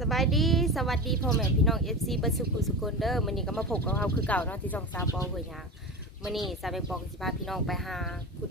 สบายดีสวัสดีพ่อแม่พี่น้องเอฟซีบัสุกุสุกนเดอร์มื้อนี้ก็มาพบกับเราคือเก่าเนาะที่ช่องซาบอเวยางมื้อนี้ซาเบงบอกสิพาพี่น้องไปหาขุด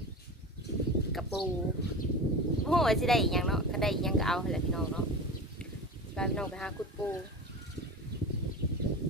กระปูโอ้โหสิได้อีหยังเนาะก็ได้อีหยังก็เอาแหละพี่น้องเนาะพาพี่น้องไปหาขุดปู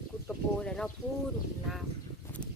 ขุดกระปูแล้วเนาะพูดนะ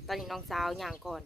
ตอนนี้น้องสาวอย่างก่อน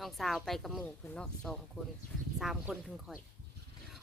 น้องสาวไปกับหมู่เพิ่นเนาะสองคนสามคนถึงข่อย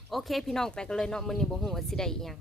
โอเค พี่น้องไปกันเลยเนาะมื้อนี้บ่ฮู้ว่าสิได้อีหยัง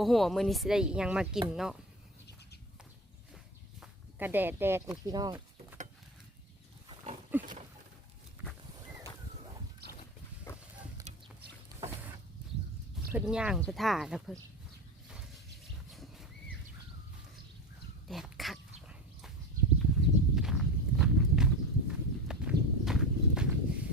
บ่หัวมือนี้สิได้ยังมากินเนาะกระแดดแดดเลยพี่น้องเพิ่นย่างไปถ่าแล้วเพิ่นแดดคัก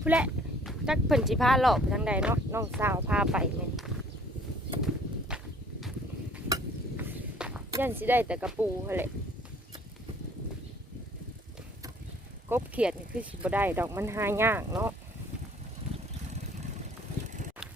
ผู้นแหละจักเพิ่นสิพาหลอกทางใดเนาะน้องสาวพาไปแม่น ยันสิได้แต่กระปูหั่นแหละกบเขียดนี่คือสิบ่ได้ดอกมันหายากเนาะ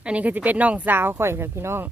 อันนี้ก็จะเป็นน้องสาวข่อยแหละพี่น้อง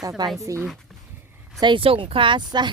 สาวบานสีใส่ส่งคาสั้น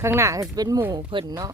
ข้างหน้าก็จะเป็นหมู่เพิ่นเนาะ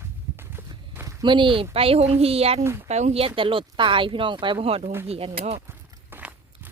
เมื่อนี้ไปโรงเรียน ไปโรงเรียนแต่รถตายพี่น้องไปบ่ฮอดโรงเรียนเนาะ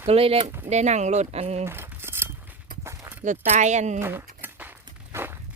ก็เลยได้ได้นั่งรถอันรถตายอัน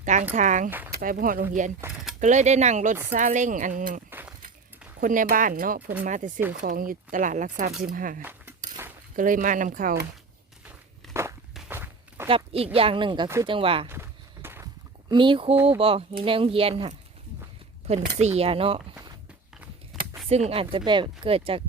กลางทางไปบ่ฮอดโรงเรียน ก็เลยได้นั่งรถซาเล้งอันคนในบ้านเนาะเพิ่นมาแต่ซื้อของอยู่ตลาดลักสามสิบห้าก็เลยมานำเขากับอีกอย่างหนึ่งก็คือจังหวะมีครูบออยู่ในโรงเรียนค่ะเพิ่นเสียเนาะซึ่งอาจจะแบบเกิดจาก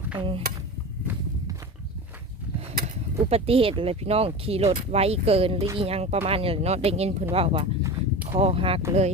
อุบัติเหตุอะไรพี่น้องขี่รถไวเกินหรืออีหยังประมาณนี้เนาะได้ยินเพิ่นว่าว่า อหักเลย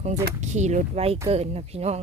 คงจะขี่รถไวเกินนะพี่น้อง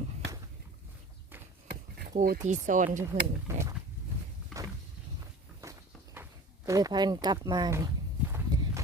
ครูที่ซอนช่วยเพิ่นแหละก็เลยพากันกลับมานี่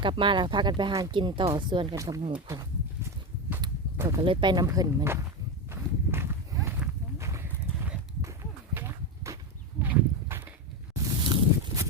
กลับมาแล้วพากันไปหากินต่อส่วนกันกับหมูเพิ่นเพิ่นก็เลยไปน้ำเพิ่นมัน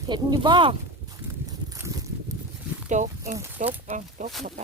เห็นอยู่บ่ จกอะจกอะจกเข้าไป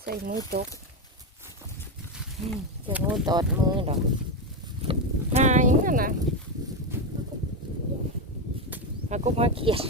ใส่มือจกจะงูตอดมือดอกหาอย่างนั้นนะแล้วก็มาเขียด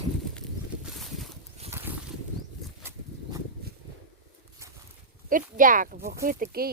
อึดอยากพอคือตะกี้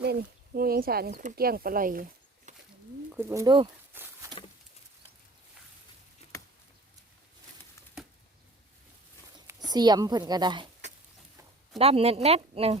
เล่นงูยังสานี่คือเกี้ยงปลาไหลอยคุณบุญดู เสียมเพิ่นก็ได้ดำเน็ดเน็ดๆหนึ่ง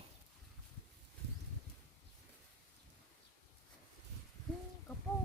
กระปู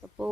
กระปู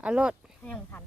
เอารถยังทัน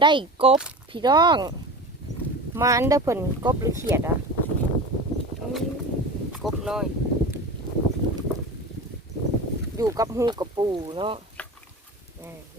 ได้กบพี่น้อง มาอันเด้อเพิ่นกบหรือเขียดอะอืมกบน้อย อยู่กับหูกระปูเนาะอ่า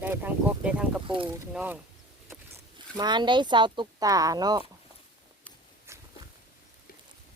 ได้ทั้งกบได้ทั้งกระปูน้องมานได้สาวตุกตาเนาะ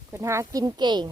เพิ่นหากินเก่ง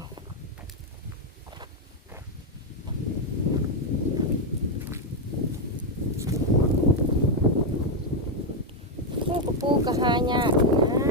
ปูกับปูกระหายากนะ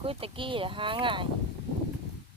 คือตะกี้อหาง่าย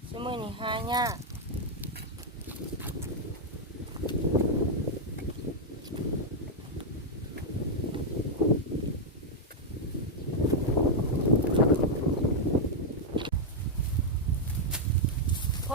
สมือนี่หายาก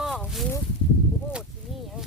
พ่อหูโอ้โหที่นี่ยัง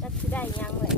จักสิได้หยังเลย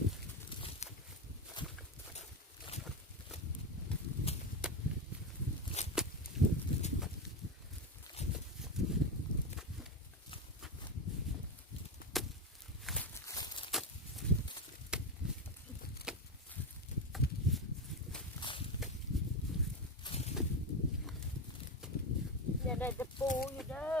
อย่า ได้จะปูอยู่เด้อ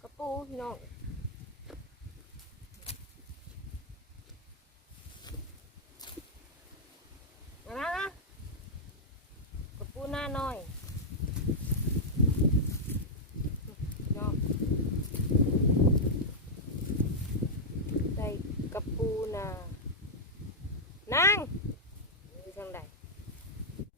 กระปูพี่น้อง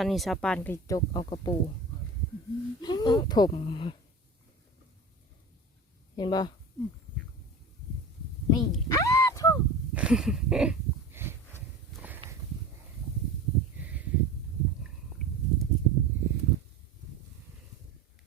อนนี้สาปานไปจกเอากระปูถมเห็นบ่นี่อ้าโถูก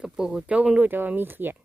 กระปูโจกมันดูจะว่ามีเขียด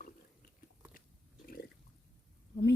บ่มี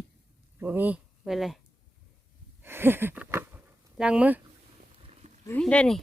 บ่มีไว้เลยล้างมือได้นี่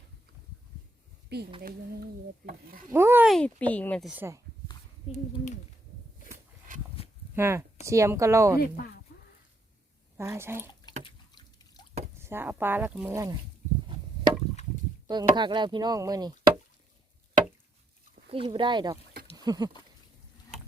ปิ่งได้อยังมีเลยปิ่งได้โอ้ยปีงมันจะใส่ปิ่งก็มีฮะเสียมกระโหลกเฮ้ยป่าป่าปลาใช่สาเอาปลาแล้วก็มือน่ะเบิ่งคักแล้วพี่น้องมือนี่ก็อยู่บ่ได้ดอก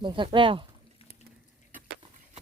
เบิ่งคักแล้ว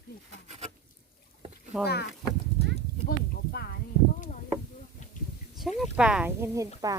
เฮ้ยป่าห้องป่าเบิ่งเขาป่านี่ก็รออยู่ด้วยฉันน่ะป่าเห็นเห็นป่า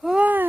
เฮ้ย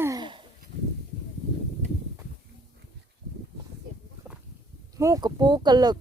หูกระปูกระหลึก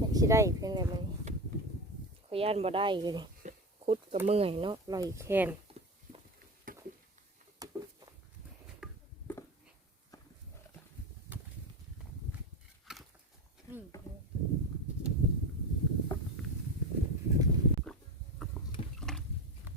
จักสิได้เพียงไรมันขย่านบ่ได้เลยคุดกระเมื่อยเนาะลอยแขน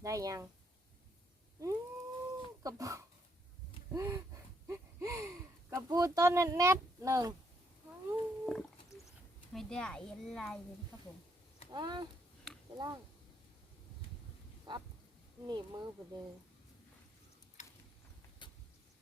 ได้ยัง อืมกระปู กระปูต้นแน่นๆหนึ่งไม่ได้อะไรเลยครับผมอะไปล่างกับหนีบมือไปเลย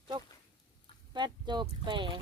จกแปดจบแปด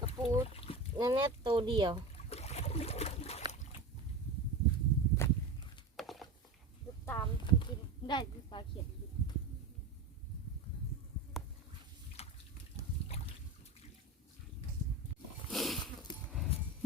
กระปูแน่นๆตัวเดียวลูกตามกินได้ลูกตาเขียน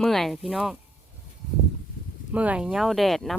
เมื่อยพี่น้อง เมื่อยเหงาแดดน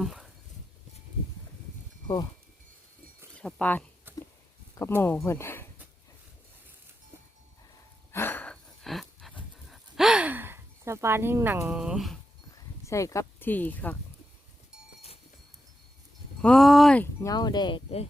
ำโอ้สปานกับหมูเพิ่นสปานให้หนังใส่กับทีค่ะโอ้ยเหงาแดดเลย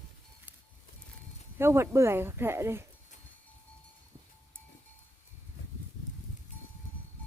เที่ยวผัดเบื่อยค่ะเลย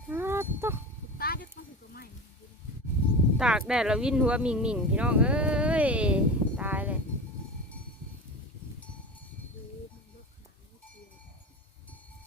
อ้าต๊อก ลูกตาจะต้องใส่ตัวใหม่ ตากแดดแล้ววิ่นหัวมิงมิงพี่น้องเอ้ยตายเลย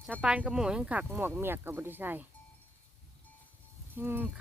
สะปานกับหมูยังขักหมวกเมียกกับบริษัท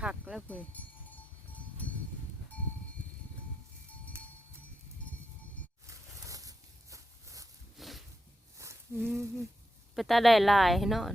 ขักแล้วคุณไปตาได้ลายให้เนาะ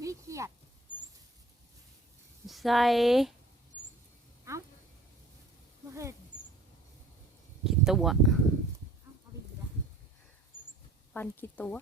นี่เขียด ใส่ไม่เคยกี่ตัวเอาเอาดีละปันกี่ตัว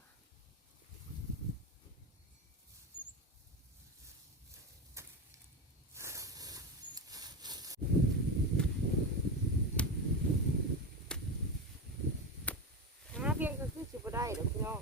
หาเพียงก็คือสิบ่ได้ดอกพี่น้อง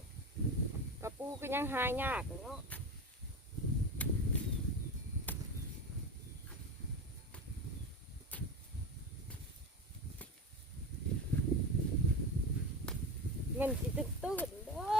กระปูก็ยังหายากเลยเนาะเงินสิตื่นตื่นๆเด้อ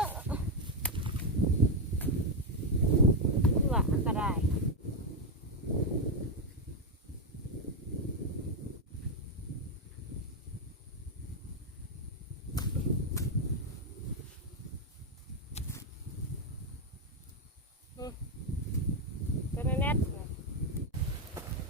หว่าก็ได้ ก็แน่ๆ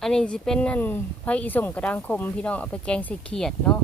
อันนี้จะเป็นนั่นพระอีสมกระดังคมพี่น้องเอาไปแกงใส่เขียดเนาะ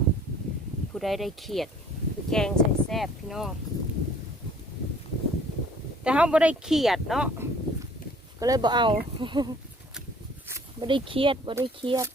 ผู้ใดได้เขียดไปแกงใส่แซ่บพี่น้องแต่เขาบ่ได้เขียดเนาะก็เลยบ่เอาบ่ได้เครียดบ่ได้เครียด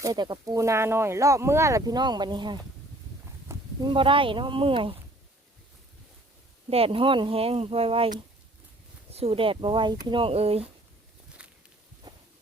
ได้แต่กระปูนาหน่อยรอบเมื่อแหละพี่น้องบัดนี้ฮะมันบ่ได้เนาะเมื่อยแดดห้อนแห้งไวๆสู่แดดบ่ไหวพี่น้องเอ้ย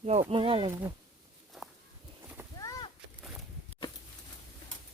โลกเมื่อเลยบ่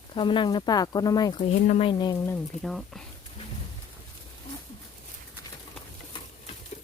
เขามานั่งในป่าก็น้ำไม้เคยเห็นน้ำไม้แดงหนึ่งพี่น้อง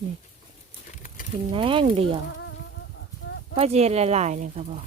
นี่เป็นแดงเดียวก็เห็นหลายๆเนี่ยครับบอก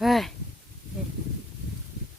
เฮ้ย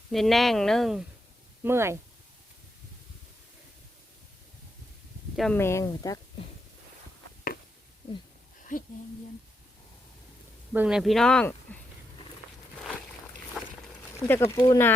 เป็นแดงหนึ่งเมื่อยเจ้าแมงจักเฮ้ยแดงเดียนเบิ่งในอยพี่น้องมันจะกระปูนา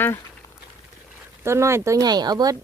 ตัวน้อยตัวใหญ่เอาเบิด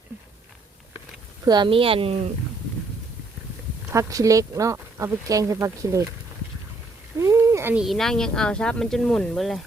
เผื่อมีอันพักขี้เล็กเนาะเอาไปแกงใส่พักขี้เล็กอืมอันนี้อีนางยังเอาซับมันจนหมุนหมดเลย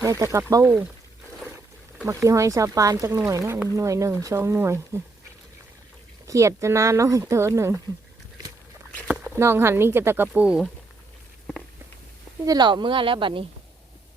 ได้แต่กระปู มากินหอยชาวปานจักหน่วยเนาะหน่วยหนึ่งสองหน่วย เขียดจะนาน้อยเตอหนึ่งน้องหันนี่จะตะกระปูนี่จะหล่อเมื่อแล้วบัดนี้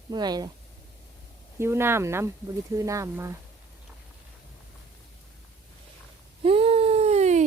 เมื่อยเลยหิวน้ำน้ำบริทือน้ำมาเฮ้ย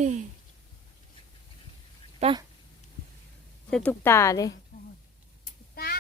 ไปะใส่ตุกตาเลยตา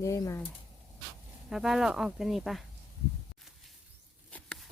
เด้มาเลยไปป้าเราออกกันนี่ปะต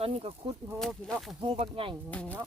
อนนี้ก็คุดโหพี่เนาะโหบักใหญ่เนาะ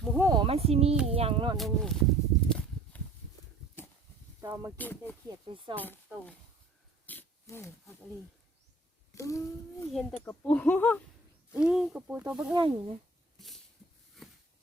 โมโหมันสิมีอหย่างเนาะในนี่เรามากินไปเขียดไปสองตัวนี่ผักอะไรอือเห็นแต่กระปูอือกระปูตัวบักใหญ่นะ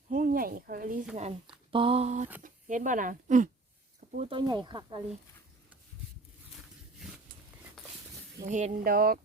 หูใหญ่คักอะไรสิอันปอดเห็นบ่นะอืมกระปูตัวใหญ่คักอะไรบ่เห็นดอก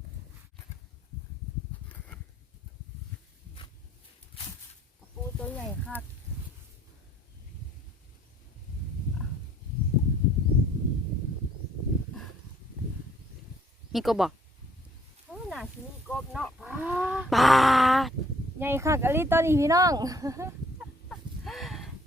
กระปูตัวใหญ่คัก มีก็บอกโอ้ยน่าสิมีกบเนาะป้าปลาใหญ่คักอลิตอนนี้พี่น้อง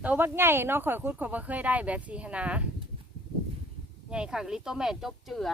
ตัวบักใหญ่เนาะข่อยคุดข่อยบ่เคยได้แบบสีหนนะใหญ่คักอลิตัวแม่จบเจือ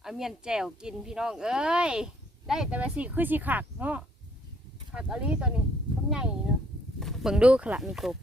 เอาเมียนแจ่วกินพี่น้อง เอ้ย ได้แต่ว่าสิคือสิคักเนาะคักอลิตัวนี้บักใหญ่เนาะเบิ่งดูขละมีกบ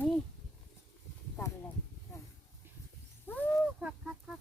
นี่จับไปเลยอะอ้าว คักคักคัก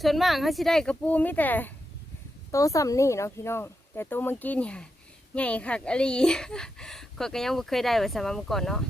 ส่วนมากเขาสิได้กระปูมีแต่โตซ้ำนี่เนาะพี่น้อง แต่โตเมื่อกี้เนี่ยใหญ่คักอหลีก็ก็ยังบ่เคยได้ไว้สมัยเมื่อก่อนเนาะ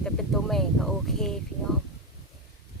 แต่เป็นตัวแม่ก็โอเคพี่น้อง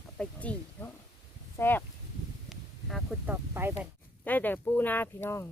เอาไปจี่เนาะแซ่บหาคุณต่อไปบัดได้แต่ปูนาพี่น้อง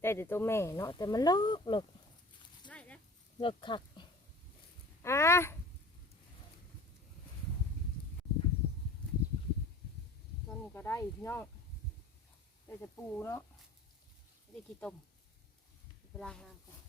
ได้แต่ตัวแม่เนาะแต่มันเลิกเลิกได้แล้วเลิกคักอะ อนนี้ก็ได้พี่น้องได้แต่ปูเนาะได้กี่ต้มไปล้างน้ำก่อน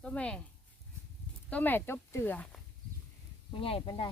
ตัวแม่ตัวแม่จบเจือมันใหญ่เป็นได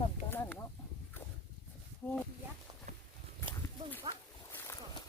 ส่งตัวนั้นเนาะนี่เบิ่งปะ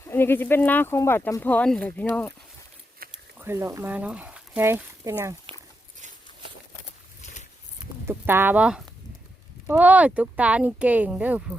อันนี้ก็จะเป็นหน้าของบาดจำพรเลยพี่น้องเคยเลาะมาเนาะ ใช่เป็นยังตุกตาบ่โอ้ยตุกตานี่เก่งเด้อผู้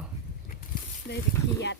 เลยจะเขียด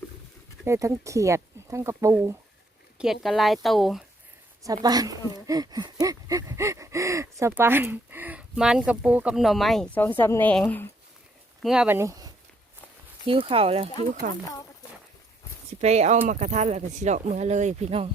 ได้ทั้งเขียด ทั้งกระปู เขียดกับลายโตสะปานสะปานมันกระปูกับหน่อไม้สองสำแหนง เมื่อบันนี้หิวเข่าวแล้วหิวเข่าวสิไปเอามากระทันแล้วก็สิเลาะเมื่อเลยพี่น้อง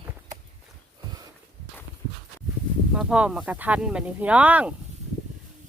มาพ่อมากระทันแบันนี้พี่น้อง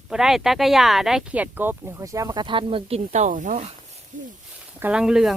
บ่ได้ตะกะยาได้เขียดกบเนี่ยเขาสิเอมากระทันมากินต่อเนาะกำลังเลือง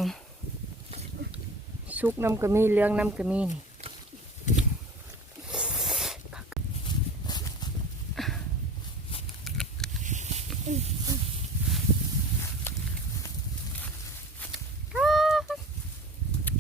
ซุกน้ำกระมีเลืองน้ำกระมีนี่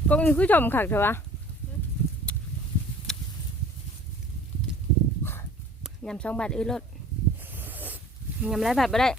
ก็มีผู้ชมขักเถอะวะ ยำสองบาทอื้อรถยำไรบาทไม่ได้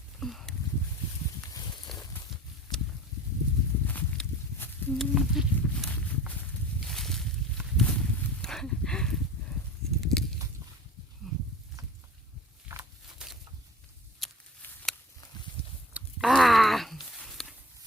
า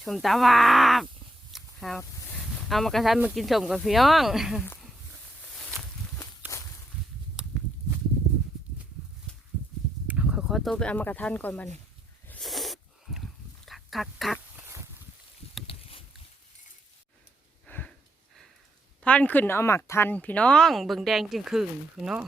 ชมตาวาบเอามากระทันมากินชมกับพี่น้องขอขอ ตัวไปเอามากระทันก่อนมันคักคักคักพันขึ้นเอาหมักทันพี่น้องเบิ่งแดงจึงขึ้นพี่น้อง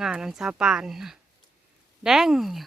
งานอันซาปาน แดงอยู่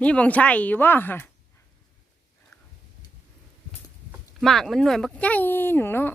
มีบองชัยอยู่บ่ฮะหมากมันหน่วยบักใหญ่หนึ่งเนาะ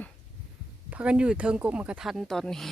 พากันอยู่เทิงกกมากระทันตอนนี้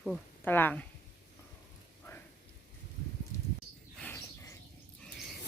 โอ้ตาราง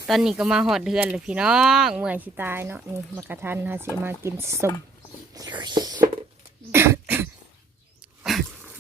ตอนนี้ก็มาหอดเดือนเลยพี่น้องเมื่อยสิตายเนาะนี่มากระทันเขาเสียมากินสม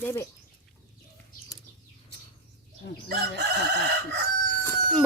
ได้เบะ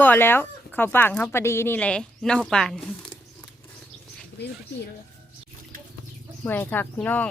บ่แล้ว เขาป่างเขาปดีนี่แหละนอกป่านเมื่อยคักพี่น้อง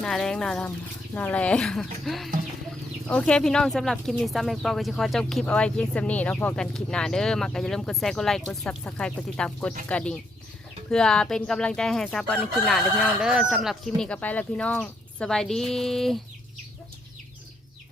หน้าแรงหน้าดำหน้าแรงโอเคพี่น้องสำหรับคลิปนี้ซัมเมกปอก็จะขอจบคลิปเอาไว้เพียงสำนี้แล้วพอกันคลิปหน้าเด้อมากก็อย่าลืมกดแชร์กดไลค์กดซับสไครต์กดติดตามกดกระดิ่งเพื่อเป็นกำลังใจให้ซาปอนในคลิปหน้าเด้อพี่น้องเด้อสำหรับคลิปนี้ก็ไปแล้วพี่น้องสบายดี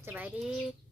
สบายดี